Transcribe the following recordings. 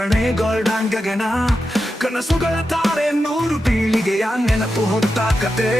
ಸ್ಮರಣೆ ಗೋಲ್ಡಾಂಗ್ ಗಗನ ಕನಸುಗಳ ತಾರೆ ನೂರು ಪೀಳಿಗೆಯ ನೆನಪು ಹೊತ್ತ ಕತೆ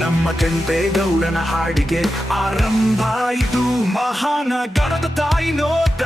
ನಮ್ಮ ಕೆಂಪೇಗೌಡನ ಹಾಡಿಗೆ ಆರಂಭ ಇದು. ಮಹಾನಗರದ ತಾಯಿ ನೋಟ.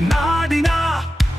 ನಾಡಿನ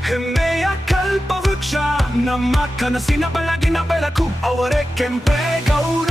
ಹೆಮ್ಮೆಯ ಕಲ್ಪವೃಕ್ಷ. ನಮ್ಮ ಕನಸಿನ ಬೆಳಗಿನ ಬೆಳಕು ಅವರೇ ಕೆಂಪೇಗೌಡ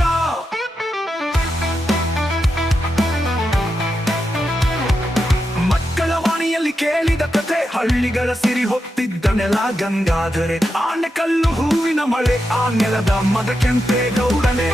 ವಾಣಿಯಲ್ಲಿ ಕೇಳಿದ ಕತೆ, ಹಳ್ಳಿಗಳ ಸಿರಿ ಹೊತ್ತಿದ್ದ ನೆಲ ಗಂಗಾಧರೆ ಆನೆಕಲ್ಲು ಹೂವಿನ ಮಳೆ, ಆ ನೆಲದ ಮದ ಕೆಂಪೆ ಗೌಡನೆ.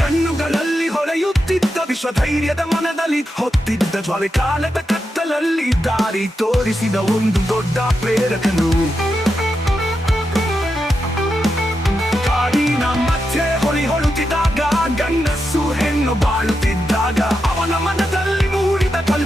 ಕಣ್ಣುಗಳಲ್ಲಿ ಹೊಳೆಯುತ್ತಿದ್ದ ವಿಶ್ವಧೈರ್ಯದ ಮನದಲ್ಲಿ ಹೊತ್ತಿದ್ದ ಜ್ವಾಲೆ ಕಾಲದ ಕತ್ತಲಲ್ಲಿ ದಾರಿ ತೋರಿಸಿದ ಒಂದು ದೊಡ್ಡ ಪ್ರೇರಕನು.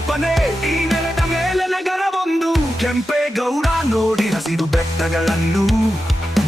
ಕಲ್ಪನೆ. ಈ ನೆಲದ ಮೇಲೆ ನಗರವೊಂದು. ಕೆಂಪೇಗೌಡ ನೋಡಿ ಹಸಿರು ಬೆಟ್ಟಗಳನ್ನು,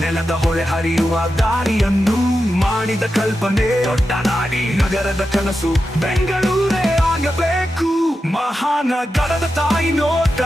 ನೆಲದ ಹೊಳೆ ಹರಿಯುವ ದಾರಿಯನ್ನು ಮಾಡಿದ ಕಲ್ಪನೆ. ದೊಡ್ಡ ನಾಡಿ. ನಗರದ ಕನಸು ಬೆಂಗಳೂರೇ ಆಗಬೇಕು. ಮಹಾನಗರದ ತಾಯಿ ನೋಟ.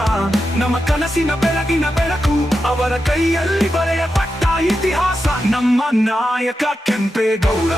ನಮ್ಮ ಕನಸಿನ ಬೆಳಕಿನ ಬೆಳಕು ಅವರ ಕೈಯಲ್ಲಿ ಬರೆಯಪಟ್ಟ ಇತಿಹಾಸ. ನಮ್ಮ ನಾಯಕ ಕೆಂಪೇಗೌಡ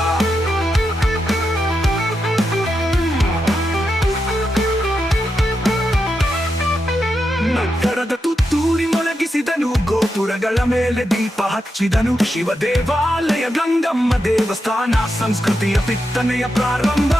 ಗೋಪುರಗಳ ಮೇಲೆ ದೀಪ ಹಚ್ಚಿದನು. ಶಿವ ದೇವಾಲಯ ಗಂಗಮ್ಮ ದೇವಸ್ಥಾನ, ಸಂಸ್ಕೃತಿಯ ಪಿತ್ತನೆಯ ಪ್ರಾರಂಭ.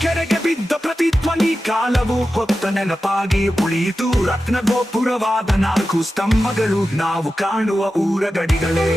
ಕೆರೆಗೆ ಬಿದ್ದ ಪ್ರತಿಧ್ವನಿ ಕಾಲವು ಹೊತ್ತ ನೆನಪಾಗಿ ಉಳಿಯಿತು. ರತ್ನ ಗೋಪುರವಾದ ನಾಲ್ಕು ಸ್ತಂಭಗಳು ನಾವು ಕಾಣುವ ಊರ ಗಡಿಗಳೇ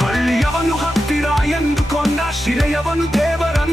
ಹಳ್ಳಿಯವನು ಹತ್ತಿರ ಎಂದುಕೊಂಡ ಶಿರೆಯವನು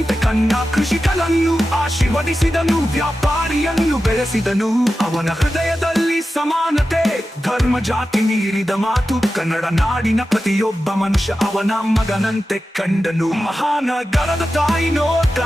ದೇವರಂತೆ ಕಂಡ ಕೃಷಿಕನನ್ನು ಆಶೀರ್ವದಿಸಿದನು, ವ್ಯಾಪಾರಿಯನ್ನು ಬೆಳೆಸಿದನು. ಅವನ ಹೃದಯದಲ್ಲಿ ಸಮಾನತೆ, ಧರ್ಮ ಜಾತಿ ಮೀರಿದ ಮಾತು, ಕನ್ನಡ ನಾಡಿನ ಪ್ರತಿಯೊಬ್ಬ ಮನುಷ್ಯ ಅವನ ಮಗನಂತೆ ಕಂಡನು. ಮಹಾನಗರದ ತಾಯಿ ನೋಟ,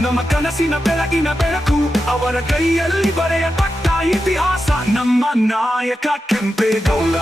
ನಮ್ಮ ಕನಸಿನ ಬೆಳಗಿನ ಬೆಳಕು, ಅವರ ಕೈಯಲ್ಲಿ ಬರೆಯಪಟ್ಟ ಇತಿಹಾಸ, ನಮ್ಮ ನಾಯಕ ಕೆಂಪೇಗೌಡ.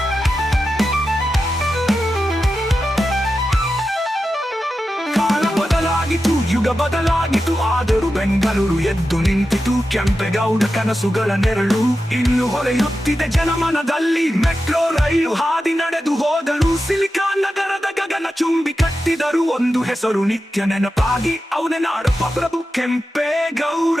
ಯುಗ ಬದಲಾಗಿತು. ಆದರೂ ಬೆಂಗಳೂರು ಎದ್ದು ನಿಂತಿತು. ಕೆಂಪೇಗೌಡ ಕನಸುಗಳ ನೆರಳು ಇನ್ನು ಹೊರೆಯುತ್ತಿದೆ ಜನಮನದಲ್ಲಿ ಮೆಟ್ರೋ ರೈಲು ಹಾದಿ ನಡೆದು ಹೋದರು. ಸಿಲಿಕಾನ್ ನಗರದ ಗಗನ ಚುಂಬಿ ಕಟ್ಟಿದರು. ಒಂದು ಹೆಸರು ನಿತ್ಯ ನೆನಪಾಗಿ, ಅವನ ನಾಡಪ್ಪ ಪ್ರಭು ಕೆಂಪೇಗೌಡ.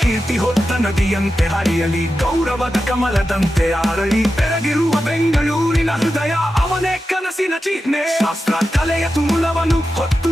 ಕೀರ್ತಿ ಹೊತ್ತ ನದಿಯಂತೆ ಹರಿಯಲಿ, ಗೌರವದ ಕಮಲದಂತೆ ಆರಲಿ. ಬೆಳಗಿರುವ ಬೆಂಗಳೂರಿನ ಹೃದಯ, ಅವನೇ ಕನಸಿನ ಚಿಹ್ನೆ. ಶಾಸ್ತ್ರ, ಕಲೆಯ ತುಮುಲವನು ಹೊತ್ತು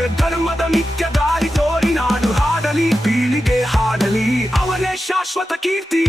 ಧೈರ್ಯ ಧರ್ಮದ ನಿತ್ಯ ದಾರಿ ತೋರಿ ನಾಡು ಹಾಡಲಿ ಪೀಳಿಗೆ ಹಾಡಲಿ ಅವನೇ ಶಾಶ್ವತ ಕೀರ್ತಿ.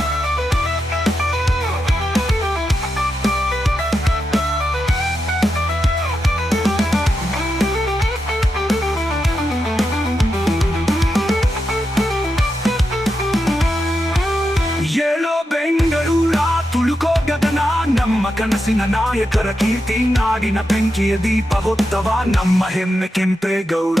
ನಮ್ಮ ಕನಸಿನ ನಾಯಕರ ಕೀರ್ತಿ ನಾಡಿನ ಬೆಂಕಿಯ ದೀಪ ಹೊತ್ತವ ನಮ್ಮ ಹೆಮ್ಮೆ ಕೆಂಪೇಗೌಡ